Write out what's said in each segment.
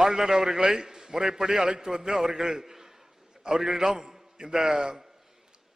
ஆளுநர் அவர்களை முறைப்படி அழைத்து வந்து அவர்கள் அவர்களிடம் இந்த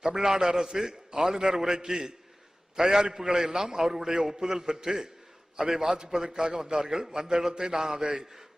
தமிழ்நாடு அரசு ஆளுநர் உரைக்கு தயாரிப்புகளை எல்லாம் அவர்களுடைய ஒப்புதல் பெற்று அதை வாசிப்பதற்காக வந்தார்கள். வந்த இடத்தை நான் அதை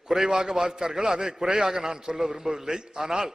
குறைவாக வாசித்தார்கள். அதை குறையாக நான் சொல்ல விரும்பவில்லை. ஆனால்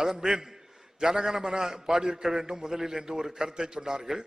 அதன் பின் ஜனகணமன பாடியிருக்க வேண்டும் முதலில் என்று ஒரு கருத்தை சொன்னார்கள்.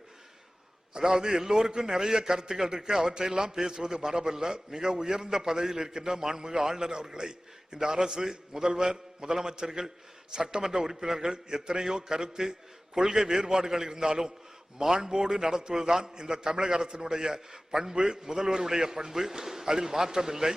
அதாவது எல்லோருக்கும் நிறைய கருத்துக்கள் இருக்கு. அவற்றையெல்லாம் பேசுவது மரபல்ல. மிக உயர்ந்த பதவியில் இருக்கின்ற மாண்புமிகு ஆளுநர் அவர்களை இந்த அரசு முதல்வர் முதலமைச்சர்கள் சட்டமன்ற உறுப்பினர்கள் எத்தனையோ கருத்து கொள்கை வேறுபாடுகள் இருந்தாலும் மாண்போடு நடத்துவதுதான் இந்த தமிழக அரசினுடைய பண்பு முதல்வருடைய பண்பு. அதில் மாற்றமில்லை.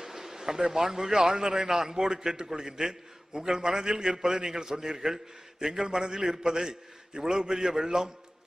நம்முடைய மாண்புமிகு ஆளுநரை நான் அன்போடு கேட்டுக்கொள்கின்றேன். உங்கள் மனதில் இருப்பதை நீங்கள் சொன்னீர்கள். எங்கள் மனதில் இருப்பதை இவ்வளவு பெரிய வெள்ளம்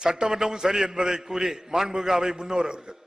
சட்டமன்றமும் சரி என்பதை கூறி மாண்புமிகு அவை முன்னோர் அவர்கள்.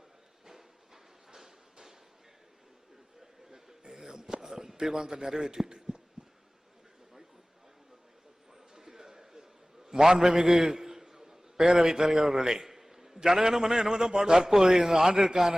தீர்மானத்தை நிறைவேற்றிட்டு. மாண்புமிகு பேரவைத் தலைவர் அவர்களே ஜனகணமன என்னதான் பாடுவார்? தற்போது இந்த ஆண்டிற்கான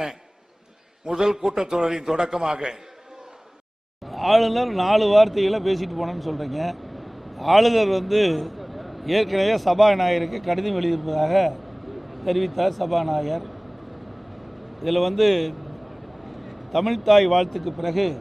முதல் கூட்டத்தொடரின் தொடக்கமாக ஆளுநர் நாலு வார்த்தைகளை பேசிட்டு போனேன்னு சொல்கிறீங்க ஆளுநர் வந்து ஏற்கனவே சபாநாயகருக்கு கடிதம் எழுதியிருப்பதாக தெரிவித்தார் சபாநாயகர். இதில் வந்து தமிழ்த்தாய் வாழ்த்துக்கு பிறகு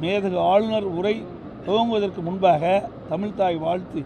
மேதகு ஆளுநர் உரை துவங்குவதற்கு முன்பாக தமிழ்த்தாய் வாழ்த்து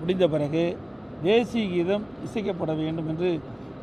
முடிந்த பிறகு தேசிய கீதம் இசைக்கப்பட வேண்டும் என்று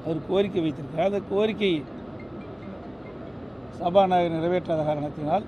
அவர் கோரிக்கை வைத்திருக்கிறார். அந்த கோரிக்கை சபாநாயகர் நிறைவேற்றாத காரணத்தினால்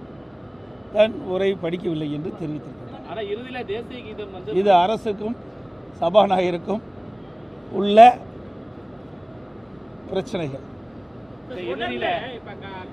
தன் உரை படிக்கவில்லை என்று தெரிவித்திருக்கிறார். இது அரசுக்கும் சபாநாயகருக்கும் உள்ள பிரச்சனைகள்.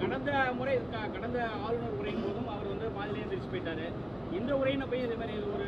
கடந்த முறை கடந்த ஆளுநர் உரையின் போதும் அவர் வந்து பாதியிலே எந்திரிச்சு போயிட்டாரு. இந்த உரையின போய் இதே மாதிரி ஒரு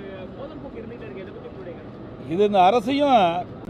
இருக்கு. இதை உங்களுடைய இந்த அரசையும்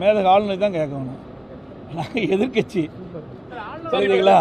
மேதக ஆளுநர் தான் கேட்கணும். நாங்கள் ஆளுநர் சரிங்களா.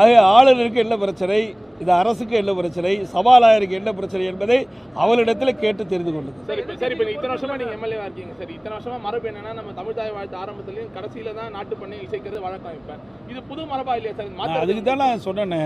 ஆக ஆளுநருக்கு என்ன பிரச்சனை? இது அரசுக்கு என்ன பிரச்சனை? சபாநாயகருக்கு என்ன பிரச்சனை என்பதை அவளிடத்தில் கேட்டு தெரிந்து கொள்ளுங்கள். சரி சரி இப்போ இத்தனை வருஷமா நீங்க எம்எல்ஏவா இருக்கீங்க. சரி இத்தனை வருஷமா மரபு என்னன்னா நம்ம தமிழ் தாய் வாழ்த்து ஆரம்பத்துலயும் கடைசியில தான் நாட்டு பண்ணி இசைக்கிறது வழக்கம் இப்ப. இது புது மரபா இல்லையா சார்? அதுக்கு தான் நான் சொன்னேனே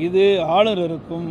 இது ஆளுநருக்கும்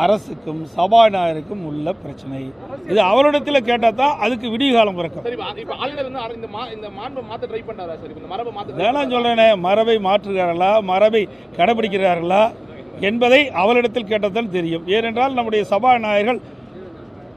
அரசுக்கும் சபாநாயகருக்கும் உள்ள பிரச்சனை. இது அவரிடத்தில் கேட்டால் தான் அதுக்கு விடிய காலம் பிறக்கும். சரி இப்ப- இப்ப ஆளுநர் வந்து அர- இந்த மா இந்த மாண்பை மாத்த ட்ரை பண்றாரா சார்? இப்ப இந்த மரபை மாத்த try வேணாம் பண்றாரா? சொல்றேனே மரபை மாற்றுகிறார்களா? மரபை கடைபிடிக்கிறார்களா? என்பதை அவளிடத்தில் கேட்டதால் தெரியும். ஏனென்றால் நம்முடைய சபாநாயகர்கள்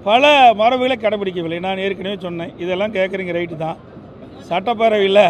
பல மரபுகளை கடைபிடிக்கவில்லை. நான் ஏற்கனவே சொன்னேன். இதெல்லாம் கேட்குறீங்க ரைட்டு தான். சட்டப்பேரவையில்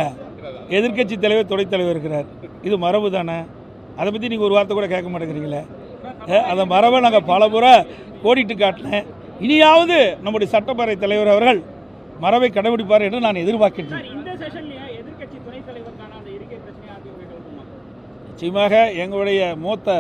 எதிர்க்கட்சி தலைவர் துணைத் தலைவர் இருக்கிறார். இது மரபு தானே? அதை பற்றி நீங்கள் ஒரு வார்த்தை கூட கேட்க மாட்டேங்கிறீங்களே? ஏ, அந்த மரபை நாங்கள் பல முறை கோடிட்டு காட்டினேன். இனியாவது நம்முடைய சட்டப்பேரவை தலைவர் அவர்கள் மரபை கடைபிடிப்பார் என்று நான் எதிர்பார்க்கின்றேன் சார், இந்த செஷன்லயே எதிர்க்கட்சி துணைத் தலைவருக்கான அந்த இருக்கை பிரச்சனையை அதிமுக எழுப்புமா நிச்சயமாக எங்களுடைய மூத்த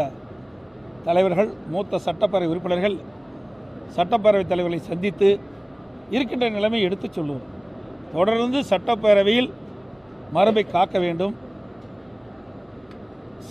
தலைவர்கள் மூத்த சட்டப்பேரவை உறுப்பினர்கள் சட்டப்பேரவை தலைவர்களை சந்தித்து இருக்கின்ற நிலைமை எடுத்துச் சொல்லுவோம். தொடர்ந்து சட்டப்பேரவையில் மரபை காக்க வேண்டும்.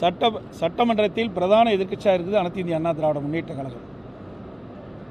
சட்ட சட்டமன்றத்தில் பிரதான எதிர்க்கட்சியாக இருக்குது அனைத்து இந்திய அண்ணா திராவிட முன்னேற்ற கழகம்.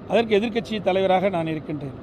அதற்கு எதிர்க்கட்சி தலைவராக நான் இருக்கின்றேன்.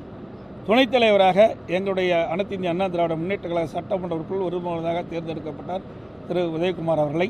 துணைத் தலைவராக எங்களுடைய அனைத்து இந்திய அண்ணா திராவிட முன்னேற்ற கழக சட்டமன்ற உறுப்பினர் ஒருமுறையாக தேர்ந்தெடுக்கப்பட்டார் திரு. உதயகுமார் அவர்களை.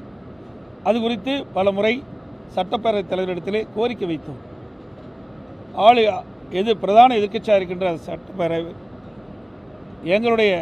அது குறித்து பல முறை சட்டப்பேரவைத் தலைவரிடத்திலே கோரிக்கை வைத்தோம். ஆளு எது பிரதான எதிர்க்கட்சியாக இருக்கின்ற சட்டப்பேரவை எங்களுடைய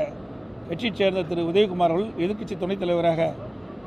கட்சியைச் சேர்ந்த திரு. உதயகுமார் அவர்கள் எதிர்க்கட்சி துணைத் தலைவராக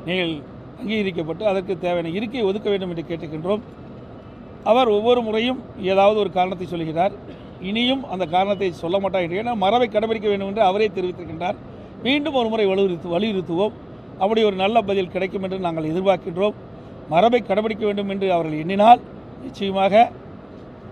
நீங்கள் அங்கீகரிக்கப்பட்டு அதற்கு தேவையான இருக்கை ஒதுக்க வேண்டும் என்று கேட்டுக்கின்றோம். அவர் ஒவ்வொரு முறையும் ஏதாவது ஒரு காரணத்தை சொல்கிறார். இனியும் அந்த காரணத்தை சொல்ல மாட்டார் என்று ஏன்னா மரபை கடைபிடிக்க வேண்டும் என்று அவரே தெரிவித்திருக்கின்றார். மீண்டும் ஒரு முறை வலியுறுத்து வலியுறுத்துவோம். அப்படி ஒரு நல்ல பதில் கிடைக்கும் என்று நாங்கள் எதிர்பார்க்கின்றோம். மரபை கடைபிடிக்க வேண்டும் என்று அவர்கள் எண்ணினால் நிச்சயமாக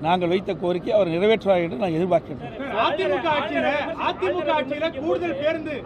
நாங்கள் வைத்த கோரிக்கை அவர் நிறைவேற்றுவார் என்று நான் எதிர்பார்க்கின்றோம் அதிமுக ஆட்சியில அதிமுக ஆட்சியில கூடுதல் பேருந்து.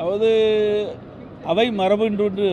அதாவது அவை மரபு என்று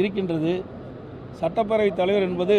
இருக்கின்றது. சட்டப்பேரவைத் தலைவர் என்பது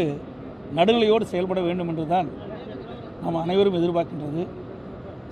நடுநிலையோடு செயல்பட வேண்டும் என்று தான் நாம் அனைவரும் எதிர்பார்க்கின்றது.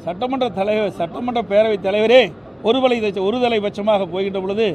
சட்டமன்ற தலைவர் சட்டமன்ற பேரவைத் தலைவரே ஒருவலை ஒருதலை பட்சமாக போகின்ற பொழுது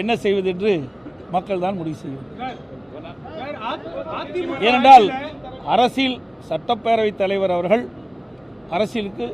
என்ன செய்வது என்று மக்கள் தான் முடிவு செய்யும் ஏனென்றால் அரசியல் சட்டப்பேரவைத் தலைவர் அவர்கள் அரசியலுக்கு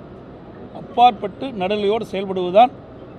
அப்பாற்பட்டு நடுநிலையோடு செயல்படுவதுதான்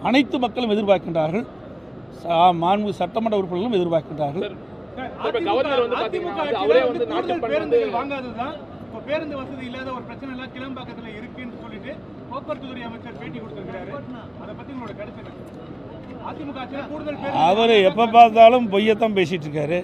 அனைத்து மக்களும் எதிர்பார்க்கின்றார்கள். மாண்பு சட்டமன்ற உறுப்பினர்களும் எதிர்பார்க்கின்றார்கள். இப்ப கவர்னர் வந்து பாத்தீங்கன்னா, அவரே வந்து நாட்டு வந்து- வாங்காததுதான். இப்ப பேருந்து வசதி இல்லாத ஒரு பிரச்சனை எல்லாம் கிளம்பாக்கத்துல இருக்குன்னு சொல்லிட்டு போக்குவரத்து துறை அமைச்சர் பேட்டி கொடுத்திருக்காரு அதை பத்தி உங்களோட கருத்து என்ன? அதிமுக ஆட்சியில கூடுதல் பேருந்து அவர் எப்போ பார்த்தாலும் பொய்யத்தான் பேசிகிட்டு இருக்காரு.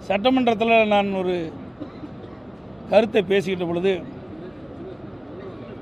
சட்டமன்றத்தில் நான் ஒரு கருத்தை பேசிக்கிட்ட பொழுது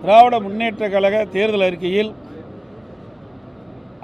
திராவிட முன்னேற்ற கழக தேர்தல் அறிக்கையில்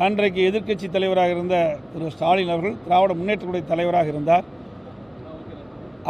அன்றைக்கு எதிர்க்கட்சி தலைவராக இருந்த திரு ஸ்டாலின் அவர்கள் திராவிட முன்னேற்ற தலைவராக இருந்தார்.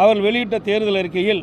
அவர் வெளியிட்ட தேர்தல் அறிக்கையில்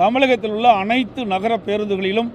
தமிழகத்தில் உள்ள அனைத்து நகர பேருந்துகளிலும்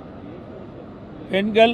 பெண்கள்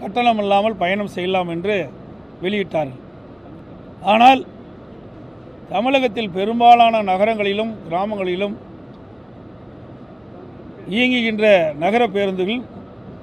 கட்டணம் இல்லாமல் பயணம் செய்யலாம் என்று வெளியிட்டார்கள். ஆனால் தமிழகத்தில் பெரும்பாலான நகரங்களிலும் கிராமங்களிலும் இயங்குகின்ற நகர பேருந்துகள்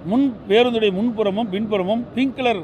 முன் பேருந்துடைய முன்புறமும் பின்புறமும் பிங்க் கலர்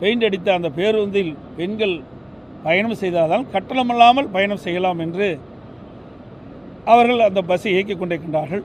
பெயிண்ட் அடித்த அந்த பேருந்தில் பெண்கள் பயணம் செய்தால்தான் கட்டணமில்லாமல் பயணம் செய்யலாம் என்று அவர்கள் அந்த பஸ்ஸை இயக்கிக் கொண்டிருக்கின்றார்கள்.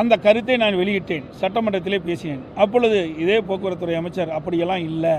அந்த கருத்தை நான் வெளியிட்டேன். சட்டமன்றத்திலே பேசினேன். அப்பொழுது இதே போக்குவரத்துறை அமைச்சர் அப்படியெல்லாம் இல்லை.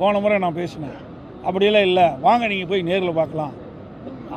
போன முறை நான் பேசினேன். அப்படியெல்லாம் இல்லை. வாங்க நீங்கள் போய் நேரில் பார்க்கலாம்.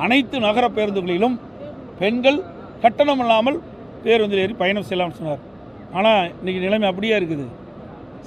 அனைத்து நகர பேருந்துகளிலும் பெண்கள் கட்டணம் இல்லாமல் பேருந்தில் ஏறி பயணம் செய்யலாம்னு சொன்னார். ஆனால் இன்றைக்கி நிலைமை அப்படியே இருக்குது?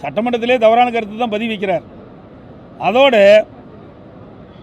சட்டமன்றத்திலே தவறான கருத்து தான் பதிவு வைக்கிறார். அதோடு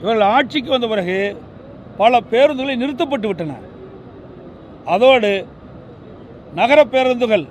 இவர்கள் ஆட்சிக்கு வந்த பிறகு பல பேருந்துகளை நிறுத்தப்பட்டு விட்டன. அதோடு நகர பேருந்துகள்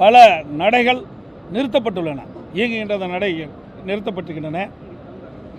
பல நடைகள் நிறுத்தப்பட்டுள்ளன. இயங்குகின்ற அந்த நடை நிறுத்தப்பட்டிருக்கின்றன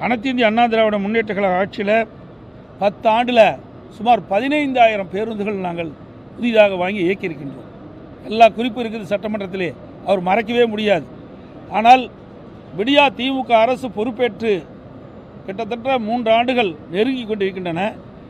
அனைத்து இந்திய அண்ணா திராவிட முன்னேற்ற கழக ஆட்சியில் பத்து ஆண்டில் சுமார் பதினைந்தாயிரம் பேருந்துகள் நாங்கள் புதிதாக வாங்கி இயக்கியிருக்கின்றோம். எல்லா குறிப்பு இருக்குது சட்டமன்றத்திலே. அவர் மறைக்கவே முடியாது. ஆனால் விடியா திமுக அரசு பொறுப்பேற்று கிட்டத்தட்ட மூன்று ஆண்டுகள் நெருங்கி கொண்டிருக்கின்றன.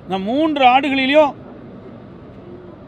இந்த மூன்று ஆண்டுகளிலும்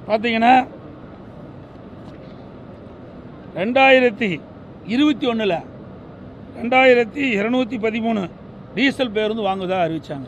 பார்த்தீங்கன்னா ரெண்டாயிரத்தி இருபத்தி ஒன்றில் ரெண்டாயிரத்தி இரநூத்தி பதிமூணு டீசல் பேருந்து வாங்குவதாக அறிவித்தாங்க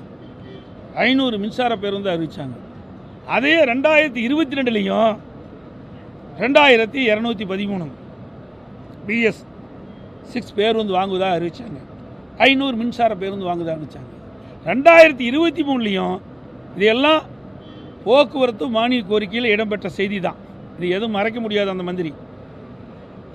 ஐநூறு மின்சார பேருந்து அறிவித்தாங்க அதே ரெண்டாயிரத்தி இருபத்தி ரெண்டுலேயும் ரெண்டாயிரத்தி இரநூத்தி பதிமூணு பிஎஸ் சிக்ஸ் பேருந்து வாங்குவதாக அறிவித்தாங்க ஐநூறு மின்சார பேருந்து வாங்குவதாக அறிவித்தாங்க ரெண்டாயிரத்தி இருபத்தி மூணுலேயும் இதெல்லாம் போக்குவரத்து மானிய கோரிக்கையில் இடம்பெற்ற செய்தி தான் இது எதுவும் மறைக்க முடியாது அந்த மந்திரி.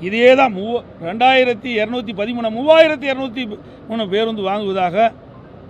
இதே தான் மூவ ரெண்டாயிரத்தி இரநூத்தி பதிமூணு மூவாயிரத்தி இரநூத்தி மூணு பேருந்து வாங்குவதாக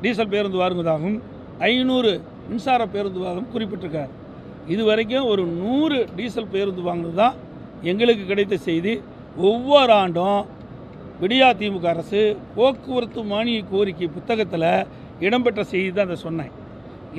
டீசல் பேருந்து வாங்குவதாகவும் ஐநூறு மின்சார பேருந்து வாங்கவும் குறிப்பிட்டிருக்கார். இதுவரைக்கும் ஒரு நூறு டீசல் பேருந்து வாங்குவது தான் எங்களுக்கு கிடைத்த செய்தி. ஒவ்வொரு ஆண்டும் விடியா திமுக அரசு போக்குவரத்து மானிய கோரிக்கை புத்தகத்தில் இடம்பெற்ற செய்தி தான் அதை சொன்னேன்.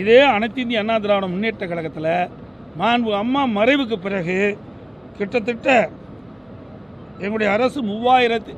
இதே அனைத்து இந்திய அண்ணா திராவிட முன்னேற்ற கழகத்தில் மாண்பு அம்மா மறைவுக்கு பிறகு கிட்டத்தட்ட எங்களுடைய அரசு மூவாயிரத்தி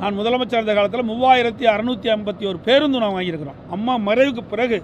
நான் முதலமைச்சர் இருந்த காலத்தில் மூவாயிரத்தி அறநூற்றி ஐம்பத்தி ஒரு பேருந்து நான் வாங்கியிருக்கிறோம். அம்மா மறைவுக்கு பிறகு.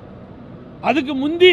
அதுக்கு முந்தி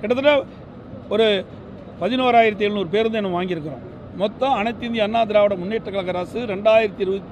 கிட்டத்தட்ட ஒரு பதினோராயிரத்தி எழுநூறு பேருந்து நம்ம வாங்கியிருக்கிறோம். மொத்தம் அனைத்து இந்திய அண்ணா திராவிட முன்னேற்ற கழக அரசு ரெண்டாயிரத்தி இருபத்தி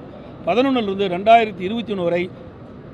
பதினொன்றிலிருந்து ரெண்டாயிரத்தி இருபத்தி ஒன்று வரை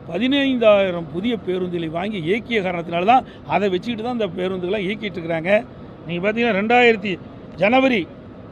பதினைந்தாயிரம் புதிய பேருந்துகளை வாங்கி இயக்கிய காரணத்தினால தான் அதை வச்சுக்கிட்டு தான் இந்த பேருந்துகளை இயக்கிட்டு இருக்கிறாங்க. நீங்கள் பார்த்தீங்கன்னா ரெண்டாயிரத்தி ஜனவரி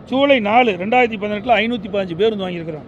ஜூலை நாலு ரெண்டாயிரத்தி பதினெட்டில் ஐநூற்றி பதினஞ்சு பேருந்து வாங்கியிருக்கிறோம்.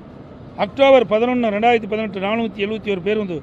அக்டோபர் பதினொன்று ரெண்டாயிரத்தி பதினெட்டு நானூற்றி எழுபத்தி ஒரு பேருந்து.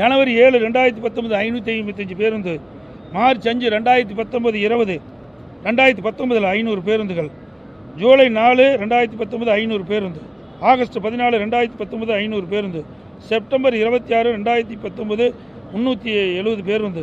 ஜனவரி ஏழு ரெண்டாயிரத்தி பத்தொன்பது ஐநூற்றி ஐம்பத்தஞ்சு பேருந்து. மார்ச் அஞ்சு ரெண்டாயிரத்தி பத்தொம்பது இருபது. ரெண்டாயிரத்தி பத்தொம்பதில் ஐநூறு பேருந்துகள். ஜூலை நாலு ரெண்டாயிரத்தி பத்தொன்பது ஐநூறு பேருந்து ஆகஸ்ட் பதினாலு ரெண்டாயிரத்தி பத்தொன்பது ஐநூறு பேருந்து செப்டம்பர் இருபத்தி ஆறு ரெண்டாயிரத்தி பத்தொன்பது முந்நூற்றி எழுபது பேருந்து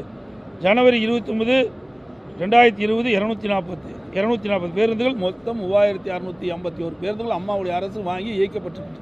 ஜனவரி இருபத்தொம்பது ரெண்டாயிரத்தி இருபது இரநூத்தி நாற்பது இரநூத்தி நாற்பது பேருந்துகள் மொத்தம் மூவாயிரத்தி அறநூற்றி ஐம்பத்தி ஒரு பேருந்துகள் அம்மாவுடைய அரசு வாங்கி இயக்கப்பட்டிருக்கு.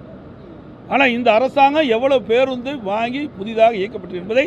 ஆனால் இந்த அரசாங்கம் எவ்வளவு பேருந்து வாங்கி புதிதாக இயக்கப்பட்டு என்பதை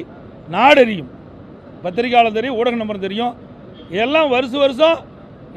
நாடறியும். பத்திரிகையாளர் தெரியும் ஊடக நம்பர் தெரியும். எல்லாம் வருஷம் வருஷம்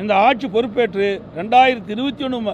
இந்த ஆட்சி பொறுப்பேற்று ரெண்டாயிரத்தி இருபத்தி ஒன்று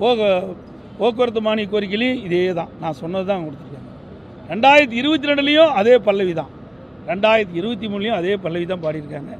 போக போக்குவரத்து மானிய கோரிக்கையிலையும் இதே தான் நான் சொன்னது தான் கொடுத்துருக்காங்க ரெண்டாயிரத்தி இருபத்தி ரெண்டுலேயும் அதே பல்லவி தான் ரெண்டாயிரத்தி இருபத்தி மூணுலேயும் அதே பல்லவி தான் பாடியிருக்காங்க.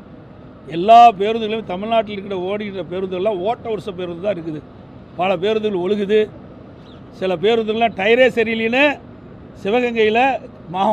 எல்லா பேருந்துகளையும் தமிழ்நாட்டில் இருக்கிற ஓடுகிற பேருந்துகள்லாம் ஓட்ட வருஷ பேருந்து தான் இருக்குது. பல பேருந்துகள் ஒழுகுது. சில பேருந்துகள்லாம் டயரே சரியில்லைன்னு சிவகங்கையில் மாவ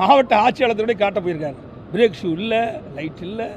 மாவட்ட ஆட்சியாளத்தோடய காட்ட போயிருக்காரு பிரேக் ஷூ இல்லை லைட் இல்லை.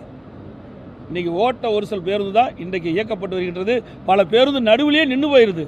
இன்றைக்கி ஓட்ட ஒரு சில பேருந்து தான் இன்றைக்கு இயக்கப்பட்டு வருகின்றது. பல பேருந்து நடுவிலேயே நின்று போயிடுது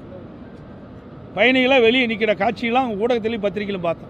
பயணிகளாக வெளியே நிற்கிற காட்சியெல்லாம் ஊடகத்திலையும் பத்திரிகையிலும் பார்த்தோம்.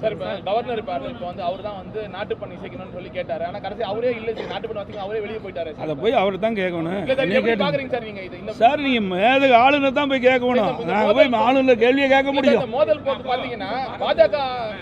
சார் இப்போ கவர்னர் இருப்பாரு இப்போ வந்து அவர் தான் வந்து நாட்டு பண்ணி இசைக்கணும்னு சொல்லி கேட்டாரு. ஆனா கடைசி அவரே இல்லை நாட்டு பண்ணி அவரே வெளியே போயிட்டாரு அதை போய் அவர் தான் கேட்கணும். சார் பாக்குறீங்க சார் நீங்க இது? இந்த சார் நீங்கள் மேதக ஆளுநர் தான் போய் கேட்கணும். நாங்கள் போய் ஆளுநர் கேள்வியை கேட்க முடியும். மோதல் போக்கு பாத்தீங்கன்னா பாஜக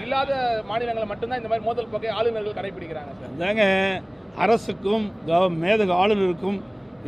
இல்லாத மாநிலங்களை மட்டும்தான் இந்த மாதிரி மோதல் போக்கை ஆளுநர்கள் கடைபிடிக்கிறாங்க சார். அரசுக்கும் மேதக ஆளுநருக்கும்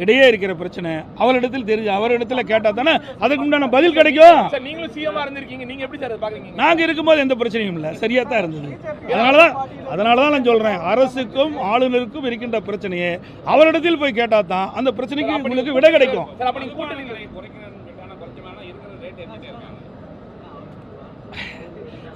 இடையே இருக்கிற பிரச்சனை. அவரிடத்தில் தெரிஞ்சு அவரிடத்துல கேட்டால் தானே அதுக்கு உண்டான பதில் கிடைக்கும். நீங்களும் சிஎம்மா இருந்திருக்கீங்க. நீங்க எப்படி சார் அதை பாக்குறீங்க நாங்கள் இருக்கும்போது எந்த பிரச்சனையும் இல்லை. சரியாக தான் இருந்தது. அதனால தான் அதனால தான் நான் சொல்கிறேன் அரசுக்கும் ஆளுநருக்கும் இருக்கின்ற பிரச்சனையை. அவரிடத்தில் போய் கேட்டால் தான் அந்த பிரச்சனைக்கு உங்களுக்கு விடை கிடைக்கும்.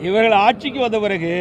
இவர்கள் ஆட்சிக்கு வந்த பிறகு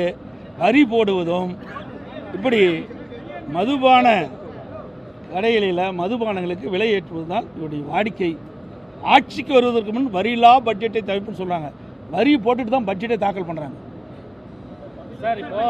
வரி போடுவதும் இப்படி மதுபான கடைகளில் மதுபானங்களுக்கு விலை ஏற்றுவது தான் இவருடைய வாடிக்கை. ஆட்சிக்கு வருவதற்கு முன் வரியில்லா பட்ஜெட்டை தவிர்ப்புன்னு சொல்கிறாங்க வரி போட்டுட்டு தான் பட்ஜெட்டை தாக்கல் பண்ணுறாங்க சார் இப்போ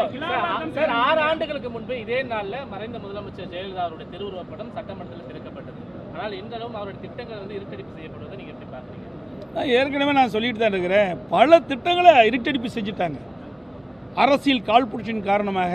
சார், ஆறு ஆண்டுகளுக்கு முன்பு இதே நாள்ல மறைந்த முதலமைச்சர் ஜெயலலிதா அவருடைய திருவுருவப் படம் சட்டமன்றத்தில் திறக்கப்பட்டது. ஆனால் இன்றளவும் அவருடைய திட்டங்கள் வந்து இருட்டடிப்பு செய்யப்படுவதை நீங்க எப்படி பாக்குறீங்க நான் ஏற்கனவே நான் சொல்லிட்டு தான் இருக்கிறேன். பல திட்டங்களை இருட்டடிப்பு செஞ்சுட்டாங்க. அரசியல் காழ்ப்புணர்ச்சியின் காரணமாக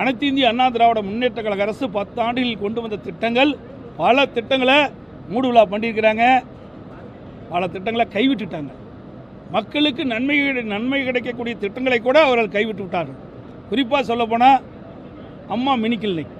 அனைத்து இந்திய அண்ணா திராவிட முன்னேற்ற கழக அரசு பத்து ஆண்டுகளில் கொண்டு வந்த திட்டங்கள். பல திட்டங்களை மூடு விழா பண்ணியிருக்கிறாங்க. பல திட்டங்களை கைவிட்டுட்டாங்க. மக்களுக்கு நன்மை நன்மை கிடைக்கக்கூடிய திட்டங்களை கூட அவர்கள் கைவிட்டு விட்டார்கள். குறிப்பாக சொல்லப்போனால் அம்மா மினி கிளினிக்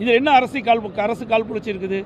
இதில் என்ன அரசு கால் அரசு காழ்ப்புணர்ச்சி இருக்குது?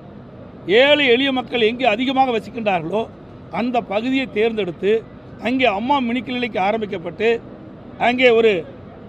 ஏழை எளிய மக்கள் எங்கே அதிகமாக வசிக்கின்றார்களோ அந்த பகுதியை தேர்ந்தெடுத்து அங்கே அம்மா மினி கிளினிக் ஆரம்பிக்கப்பட்டு அங்கே ஒரு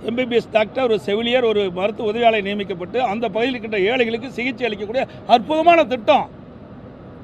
எம்பிபிஎஸ் டாக்டர் ஒரு செவிலியர் ஒரு மருத்துவ உதவியாளர் நியமிக்கப்பட்டு அந்த பகுதியில் இருக்கின்ற ஏழைகளுக்கு சிகிச்சை அளிக்கக்கூடிய அற்புதமான திட்டம்.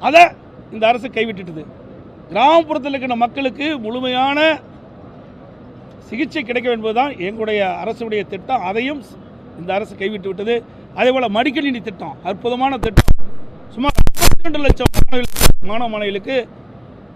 அதை இந்த அரசு கைவிட்டுட்டுது. கிராமப்புறத்தில் இருக்கின்ற மக்களுக்கு முழுமையான சிகிச்சை கிடைக்க என்பதுதான் எங்களுடைய அரசுடைய திட்டம். அதையும் இந்த அரசு கைவிட்டு விட்டது அதே போல் மடிக்கணினி திட்டம் அற்புதமான திட்டம். சுமார் 52 லட்சம் மாணவர்களுக்கு மாணவ மாணவிகளுக்கு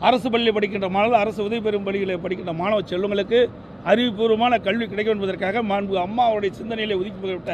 அரசு பள்ளியில் படிக்கின்ற மாணவர்கள் அரசு உதவி பெறும் பள்ளிகளில் படிக்கின்ற மாணவ செல்வங்களுக்கு அறிவுபூர்வமான கல்வி கிடைக்கும் என்பதற்காக மாண்பு அம்மாவுடைய சிந்தனையில் ஒதுக்கப்பட்ட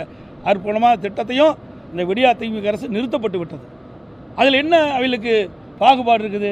அற்புதமான திட்டத்தையும் இந்த விடியா திமுக அரசு நிறுத்தப்பட்டு விட்டது. அதில் என்ன அவளுக்கு பாகுபாடு இருக்குது?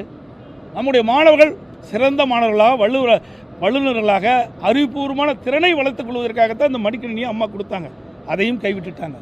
நம்முடைய மாணவர்கள் சிறந்த மாணவர்களாக வள்ளுவ வல்லுநர்களாக அறிவுபூர்வமான திறனை வளர்த்துக் கொள்வதற்காகத்தான் இந்த மடிக்கணினியை அம்மா கொடுத்தாங்க. அதையும் கைவிட்டுட்டாங்க.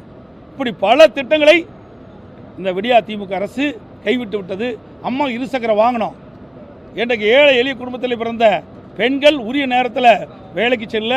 இப்படி பல திட்டங்களை இந்த விடியா திமுக அரசு கைவிட்டு விட்டது. அம்மா இருசக்கர வாங்கினோம் இன்றைக்கு ஏழை எளிய குடும்பத்தில் பிறந்த பெண்கள் உரிய நேரத்தில் வேலைக்கு செல்ல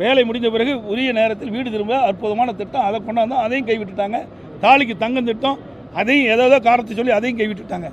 வேலை முடிந்த பிறகு உரிய நேரத்தில் வீடு திரும்ப அற்புதமான திட்டம். அதை கொண்டாந்தோம் அதையும் கைவிட்டுட்டாங்க. தாலிக்கு தங்கம் திட்டம். அதையும் ஏதோ காரணத்தை சொல்லி அதையும் கைவிட்டுட்டாங்க.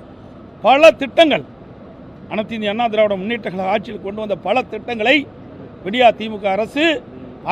பல திட்டங்கள். அனைத்து இந்திய அண்ணா திராவிட முன்னேற்ற கழக ஆட்சியில் கொண்டு வந்த பல திட்டங்களை விடியா திமுக அரசு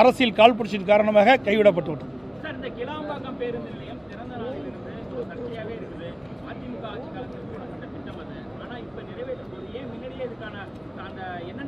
அரசியல் காழ்ப்புணர்ச்சியின் காரணமாக கைவிடப்பட்டு விட்டது சார் இந்த கிளாம்பாக்கம் பேருந்து நிலையம் திறந்த நாளிலிருந்து ஒரு சர்ச்சையாகவே இருக்குது அதிமுக ஆட்சி காலத்தில் போடப்பட்ட திட்டம் அது ஆனா இப்ப நிறைவேற்றும் போது ஏன் முன்னாடியே இதுக்கான அந்த என்னென்ன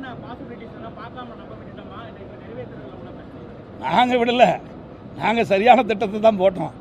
பாசிபிலிட்டிஸ் எல்லாம் பார்க்காம நம்ம விட்டுட்டோமா இல்லை இப்ப நிறைவேற்றுறதுல உள்ள பிரச்சனை நாங்கள் விடலை. நாங்கள் சரியான திட்டத்தை தான் போட்டோம்.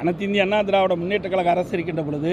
அனைத்து இந்திய அண்ணா திராவிட முன்னேற்ற கழக அரசு இருக்கின்ற பொழுது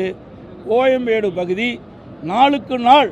கோயம்பேடு பகுதி நாளுக்கு நாள்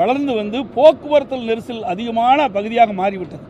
வளர்ந்து வந்து போக்குவரத்து நெரிசல் அதிகமான பகுதியாக மாறிவிட்டது.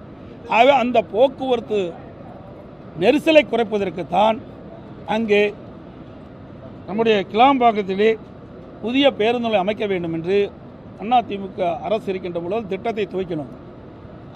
ஆகவே அந்த போக்குவரத்து நெரிசலை குறைப்பதற்குத்தான் அங்கே நம்முடைய கிளாம்பாக்கத்திலே புதிய பேருந்துகளை அமைக்க வேண்டும் என்று அதிமுக அரசு இருக்கின்ற பொழுது திட்டத்தை துவைக்கணும்.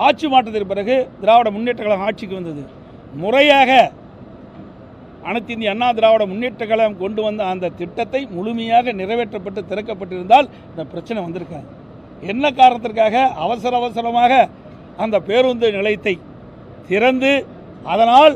ஆட்சி மாற்றத்திற்கு பிறகு திராவிட முன்னேற்ற கழகம் ஆட்சிக்கு வந்தது. முறையாக அனைத்து இந்திய அண்ணா திராவிட முன்னேற்ற கழகம் கொண்டு வந்த அந்த திட்டத்தை முழுமையாக நிறைவேற்றப்பட்டு திறக்கப்பட்டிருந்தால் இந்த பிரச்சனை வந்திருக்காது. என்ன காரணத்திற்காக? அவசர அவசரமாக அந்த பேருந்து நிலையத்தை திறந்து அதனால்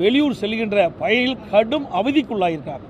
வெளியூர் செல்கின்ற பயணிகள் கடும் அவதிக்குள்ளாயிருக்காங்க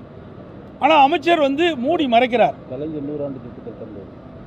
ஆனால் அமைச்சர் வந்து மூடி மறைக்கிறார்.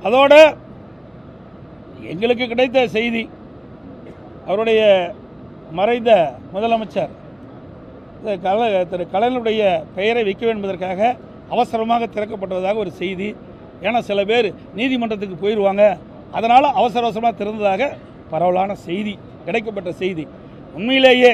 அதோட எங்களுக்கு கிடைத்த செய்தி அவருடைய மறைந்த முதலமைச்சர் கல திரு கலைஞருடைய பெயரை வைக்க வேண்டும் என்பதற்காக அவசரமாக திறக்கப்பட்டதாக ஒரு செய்தி. ஏன்னா சில பேர் நீதிமன்றத்துக்கு போயிடுவாங்க அதனால் அவசர அவசரமாக திறந்ததாக பரவலான செய்தி கிடைக்கப்பட்ட செய்தி. உண்மையிலேயே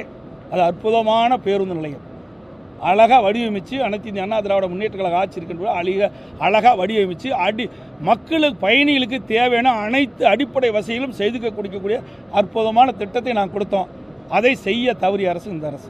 அது அற்புதமான பேருந்து நிலையம். அழகாக வடிவமைச்சு அனைத்து இந்திய அண்ணா திராவிட முன்னேற்ற கழக ஆட்சி இருக்கின்ற அழக அழகாக வடிவமைச்சு அடி மக்களுக்கு பயணிகளுக்கு தேவையான அனைத்து அடிப்படை வசதிகளும் செய்து கொடுக்கக்கூடிய அற்புதமான திட்டத்தை நான் கொடுத்தோம். அதை செய்ய தவறிய அரசு இந்த அரசு.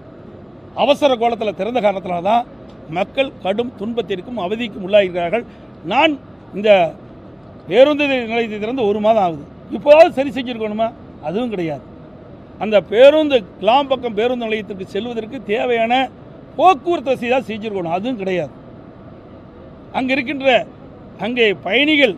அவசர கோலத்தில் திறந்த காரணத்தினால தான் மக்கள் கடும் துன்பத்திற்கும் அவதிக்கும் உள்ளாகிறார்கள். நான் இந்த பேருந்து நிலையத்தை திறந்து ஒரு மாதம் ஆகுது. இப்போதாவது சரி செஞ்சுருக்கணுமா? அதுவும் கிடையாது. அந்த பேருந்து கிளாம்பக்கம் பேருந்து நிலையத்திற்கு செல்வதற்கு தேவையான போக்குவரத்து வசதி தான் செஞ்சுருக்கணும். அதுவும் கிடையாது. அங்கே இருக்கின்ற அங்கே பயணிகள்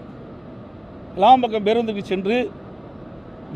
கிளாம்பக்கம் பேருந்துக்கு சென்று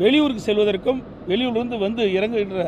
வெளியூருக்கு செல்வதற்கும் வெளியூரிலிருந்து வந்து இறங்குகின்ற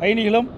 பயணிகளும்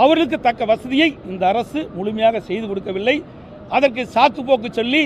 அவர்களுக்கு தக்க வசதியை இந்த அரசு முழுமையாக செய்து கொடுக்கவில்லை. அதற்கு சாக்கு போக்கு சொல்லி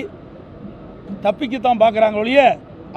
தப்பிக்கத்தான் பார்க்குறாங்க ஒழிய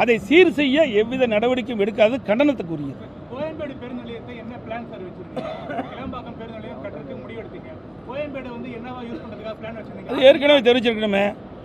அதை சீர் செய்ய எவ்வித நடவடிக்கையும் எடுக்காது கண்டனத்துக்குரியது கோயம்பேடு பேருந்து நிலையத்தை என்ன பிளான் சார் வச்சிருக்கீங்க கிளம்பாக்கம் பேருந்து நிலையம் கட்டுறதுக்கு முடிவெடுத்தீங்க கோயம்பேடு வந்து என்னவா யூஸ் பண்றதுக்காக பிளான் அது ஏற்கனவே தெரிஞ்சிருக்கணுமே.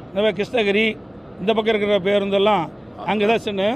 இந்த கிருஷ்ணகிரி இந்த பக்கம் இருக்கிற பேருந்தெல்லாம் அங்கே தான் சென்று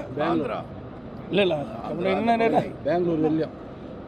இல்லை இல்லை. என்ன பெங்களூர்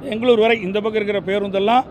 பெங்களூர் வரை இந்த பக்கம் இருக்கிற பேருந்தெல்லாம்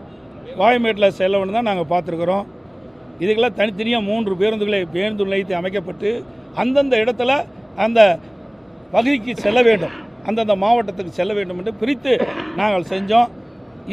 கோயம்பேட்டில் செல்லவன்னு தான் நாங்கள் பார்த்துருக்குறோம். இதுக்கெல்லாம் தனித்தனியாக மூன்று பேருந்துகளை பேருந்து நிலையத்தை அமைக்கப்பட்டு அந்தந்த இடத்துல அந்த பகுதிக்கு செல்ல வேண்டும். அந்தந்த மாவட்டத்துக்கு செல்ல வேண்டும் என்று பிரித்து நாங்கள் செஞ்சோம்.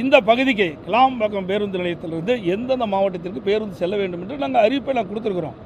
இந்த பகுதிக்கு கிளாம்பாக்கம் பேருந்து நிலையத்திலிருந்து எந்தெந்த மாவட்டத்திற்கு பேருந்து செல்ல வேண்டும் என்று நாங்கள் அறிவிப்பை நாங்கள் கொடுத்துருக்குறோம்.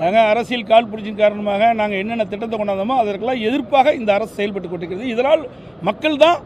நாங்கள் அரசியல் கால் பிடிச்சின் காரணமாக நாங்கள் என்னென்ன திட்டத்தை கொண்டாந்தோமோ அதற்கெல்லாம் எதிர்ப்பாக இந்த அரசு செயல்பட்டு கொண்டிருக்கிறது. இதனால் மக்கள் தான்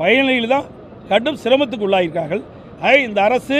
பயணிகள் தான் கடும் சிரமத்துக்கு உள்ளாயிருக்கார்கள். ஆக இந்த அரசு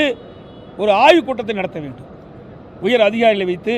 ஒரு ஆய்வுக் கூட்டத்தை நடத்த வேண்டும். உயர் அதிகாரிகளை வைத்து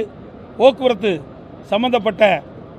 போக்குவரத்து சம்பந்தப்பட்ட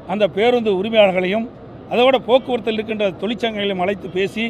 அந்த பேருந்து உரிமையாளர்களையும் அதோட போக்குவரத்தில் இருக்கின்ற தொழிற்சங்கங்களையும் அழைத்து பேசி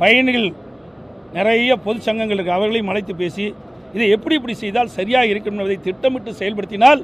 பயணிகள் நிறைய பொதுச்சங்கங்கள் இருக்குது அவர்களையும் அழைத்து பேசி இதை எப்படி இப்படி செய்தால் சரியாக இருக்கும் என்பதை திட்டமிட்டு செயல்படுத்தினால்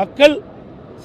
மக்கள்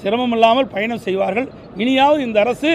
சிரமமில்லாமல் பயணம் செய்வார்கள். இனியாவது இந்த அரசு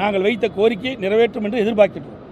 நாங்கள் வைத்த கோரிக்கையை நிறைவேற்றும் என்று எதிர்பார்க்கின்றோம்.